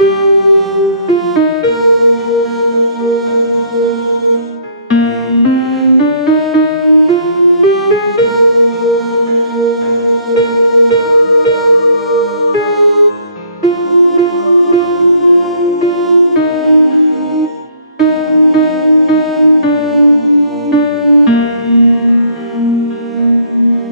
you.